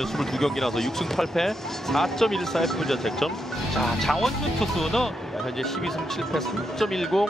시즌 22경기라서 6승 8패 4.14의 평균 자책점 자, 장원준 투수는 자, 현재 12승 7패 3.10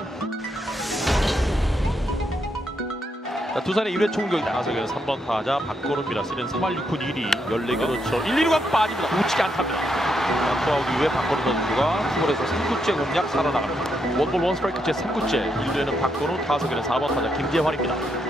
자, 두산의 1회 총격 나서기는 3번 타자 박건우입니다. 시즌 3할 6푼 1리 14개 도루 1, 2루간 빠집니다. 우측에 안타입니다. 자, 투아웃 이후에 박건우 선수가 투볼에서 3구째 공략 살아나갑니다. 원볼 원스트라이크 제 3구째 1루에는 박건우 타석에는 4번 타자 김재환입니다.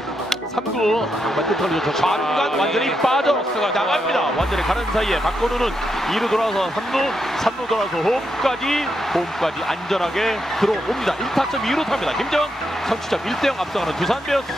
3구 맞대 털리죠. 좌중간 완전히 빠져 나갑니다. 완전히 가는 사이에 박건우는 2루 돌아서 3루, 3루 돌아서 홈까지 홈까지 안전하게 들어옵니다. 1타점 2루 탑니다. 김재환 선취점 1대0 앞서가는 두산 베어스.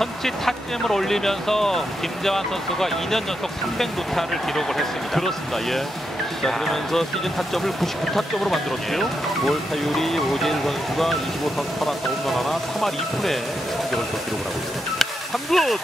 선취 타점을 올리면서 김재환 선수가 2년 연속 300루타를 기록을 했습니다. 그렇습니다. 예. 자 그러면서 시즌 타점을 99타점으로 만들었고요. 볼 타율이 오재일 선수가 25타수 8안타 홈런 하나 3할 2푼의 성적을 또 기록을 하고 있습니다. 3구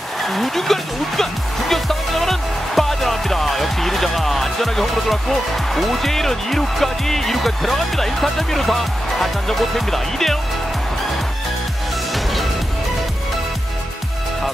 우중간에서 우중간 중견수 당합니다만은 빠져나갑니다. 역시 이루자가 안전하게 홈으로 돌았고 오재일은 2루까지 2루까지 들어갑니다. 1타점 2루타 한타점 못합니다. 2대0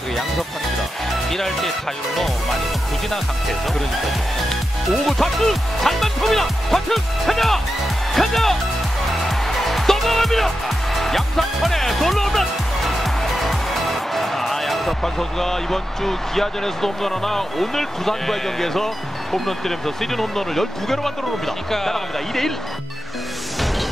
타석의 양석환입니다. 1할 때 타율로 많이 좀 부진한 상태죠. 그러니까요. 오구 좌측 잘만 톱니다. 좌측 가자 가자 넘어갑니다. 양상판의 솔로 홈런. 아 양상판 선수가 이번 주 기아전에서도 홈런 하나 오늘 두산과의 예. 경기에서 홈런 때리면서 시즌 홈런을 12개로 만들어 놓습니다. 그러니까- 따라갑니다. 2대1.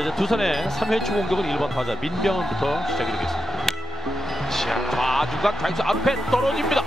이제 두산의 3회 초 공격은 1번 타자 민병헌부터 시작이 되겠습니다. 좌중간 좌익수 앞에 떨어집니다. 자,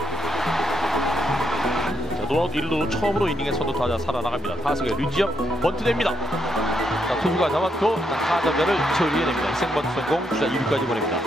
노아웃 1루 처음으로 이닝에 선두 타자 살아나갑니다. 타석에 류지혁 번트됩니다. 자, 투수가 잡았고 타자 주자를 처리해냅니다. 희생번트 성공 주자 2루까지 보냅니다.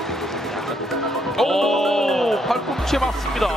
오 팔꿈치에 맞습니다.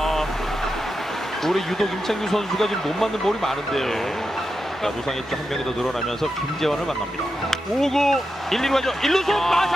올해 유독 임찬규 선수가 지금 몸 맞는 볼이 많은데요. 자, 누상에 한 명이 더 늘어나면서 김재환을 만납니다. 5구 1, 2루 가죠. 1루수 아. 맞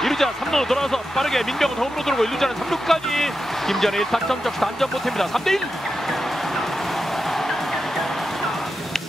1루자 3루로 돌아서 빠르게 민병은 홈으로 들어오고 1루자는 3루까지 김재환의 1타점 적시 단점 못합니다. 3대1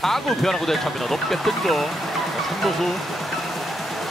4구 변하고 대차입니다. 높게 뜬죠. 3루수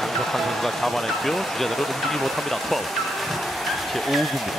장석환 선수가 잡아냈고요. 주자대로 움직이지 못합니다. 12제 5구입니다.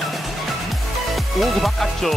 5구 바깥쪽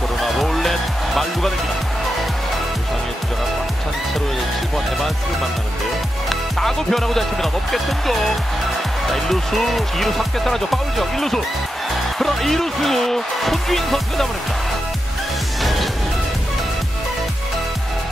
그러나 롤렛 말루가 됩니다. 부상의 주자가 꽉찬 채로 7번 에반스를 만나는데요. 4구 변하고 대차입니다. 높게 뜬죠. 자 1루수 2루 3개 따라줘 파울죠. 1루수 그러나 2루수 손주인 선수가 잡아냅니다.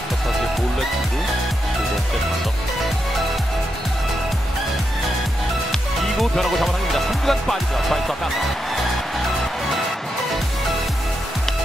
자, 사실 몰래 투구 두 번째 타석 2구 변하고 잡아당깁니다. 3구간 빠집니다. 좌익수 앞에 안타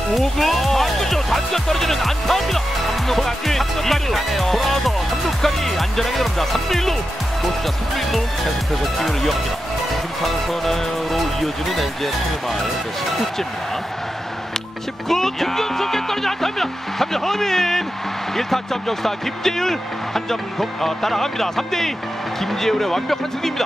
5구 반구죠. 단수가 떨어지는 안타입니다. 3루까지, 3루까지 가네요. 돌아와서 3루까지 안전하게 들어갑니다. 3루 1루 노주자 3루 1루 계속해서 기회를 이어갑니다. 심판 선으로 이어지는 LG의 3회 말 19째입니다. 19 중견수께 떨어진 안타입니다. 3점 허민 1타점 적시타 김재율 한점 어, 따라갑니다. 3대2 김재율의 완벽한 승리입니다.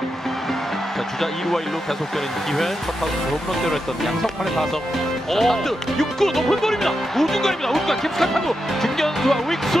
자, 주자 2루와 1루 계속되는 기회 첫 타수 홈런대로 했던 양석환의 타석 오. 스타트 6구 높은 볼입니다. 우중간입니다. 우중간 캡스카 타구 중견수와 윅수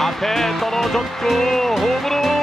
앞에 떨어졌고 홈으로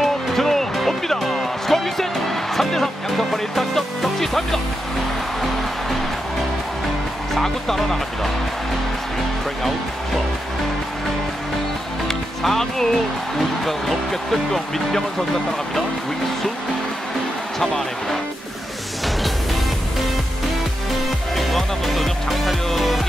옵니다. 스코어 1세 3대3 양석환의 1타점 적시타입니다. 4구 따라 나갑니다. 스트라이크 아웃 4구 우중간 높게 뜬공 민병헌 선수가 따라갑니다. 윅수 잡아냅니다. 유강남 선수 좀 장타력이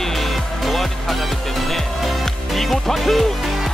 좋아진 타자이기 때문에 이곳 좌투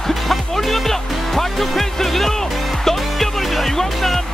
큰 타고 몰려갑니다 좌투 펜스를 그대로 넘겨버립니다 유광남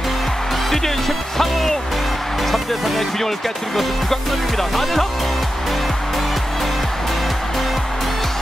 시즌 13호 3대3의 균형을 깨뜨린 것은 유광남입니다 4대3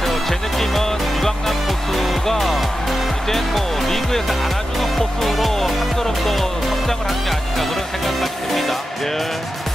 글쎄요, 제 느낌은 유강남 포수가 이제 뭐 리그에서 안아주는 포수로 한 걸음 더 성장을 한 게 아닌가 그런 생각까지 듭니다. 예.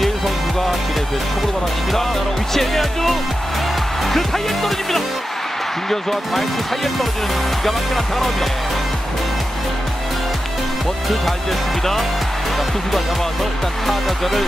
오재일 선수가 진해서 촉으로 받아칩니다. 위치 애매하죠? 그 사이에 떨어집니다. 중견수와 좌익수 사이에 떨어지는 기가 막힌 안타가 나옵니다. 버트 잘 됐습니다. 자, 투수가 잡아서 일단 타자자를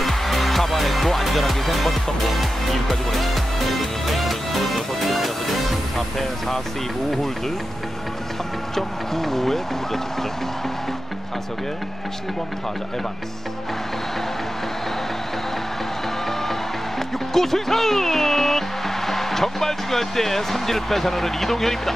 잡아냈고 안전하게 생버트 성공 2루까지 보냈습니다 이동현 선수는 36점이라서 지금 앞에 4세이브 5홀드 3.95의 구자 책점. 타석의 7번 타자 에반스 6구 스윙선 정말 중요할 때 삼진을 뺏어내는 이동현입니다.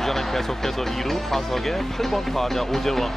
주자는 계속해서 2루 타석의 8번 타자 오재원.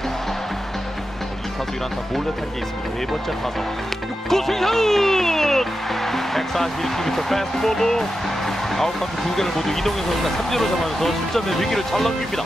2타수 1안타 몰래 탄 게 있습니다. 네 번째 타석. 6구 스윙선 141km 패스트볼로 아웃카운트 두 개를 모두 이동현 선수가 삼진으로 잡으면서 실점의 위기를 잘 넘깁니다.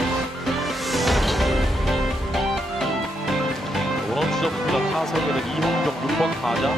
원원 추적수가 타석에는 이홍종 6번 타자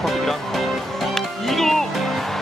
3타수 1안타 2루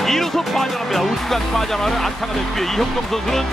2루선 빠져납니다. 우중간 빠져나가는 안타가 됐고요. 이형종 선수는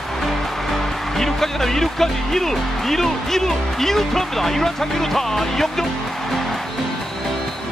2루까지 가면 2루까지 2루 2루 2루 2루 들어갑니다. 1루 안타 2루타 이형종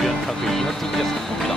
2안타 그 이현중의 3구입니다.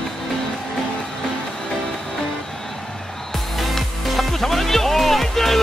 3구 잡아당기죠. 사인 드라이브.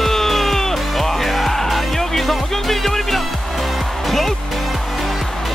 여기서 허경민이 잡아냅니다.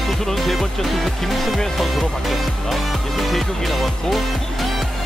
투수는 세 번째 투수 김승회 선수로 바뀌었습니다. 63경기 나왔고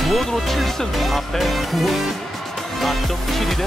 9원으로 7승 앞에 9홀 4.72대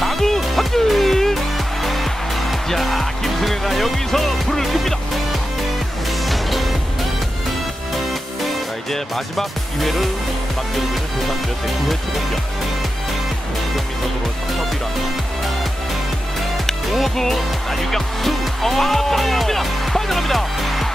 4구 확진. 자, 김승회가 여기서 불을 끕니다. 자, 이제 마지막 기회를 남겨두고 있는 베어스의 9회 초공격. 김경민 선수로 3점 1안 5구 자, 유격수 어, 빠져나갑니다. 빠져나갑니다.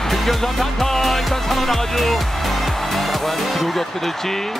김경수 한탄타 일단 살아나가죠. 자, 과연 기록이 어떻게 될지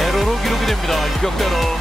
에러로 기록이 됩니다. 에러.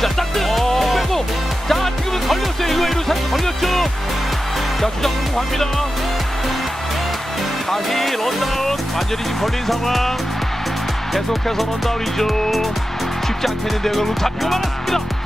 자, 딱뜨 빼고. 자, 지금은 걸렸어요. 1루 1루 사이 걸렸죠. 자, 주장 갑니다. 다시 런다운. 완전히 지금 걸린 상황. 계속해서 런다운이죠. 쉽지 않겠는데요. 결국 잡히고 말았습니다.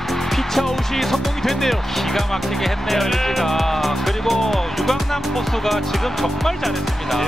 피치아웃이 성공이 됐네요. 기가 막히게 했네요, 네. LG가. 그리고 유강남 포수가 지금 정말 잘했습니다.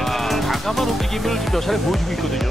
과감한 움직임을 지금 몇 차례 보여주고 있거든요.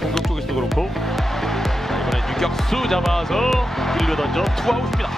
공격 쪽에서도 그렇고. 자, 이번엔 유격수 잡아서 1루 던져 투아웃입니다.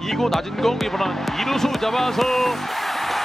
이고 낮은 공 이번엔 2루수 잡아서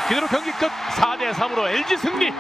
그대로 경기 끝 4대 3으로 LG 승리.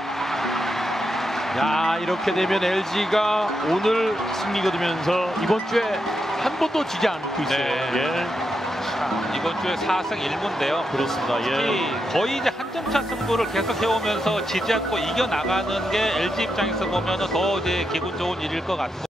야 이렇게 되면 LG가 오늘 승리 거두면서 이번 주에 한 번도 지지 않고 있어요. 네. 예, 이번 주에 4승 1무인데요. 그렇습니다. 예. 거의 이제 한 점차 승부를 계속 해오면서 지지 않고 이겨 나가는 게 LG 입장에서 보면 더 이제 기분 좋은 일일 것 같고.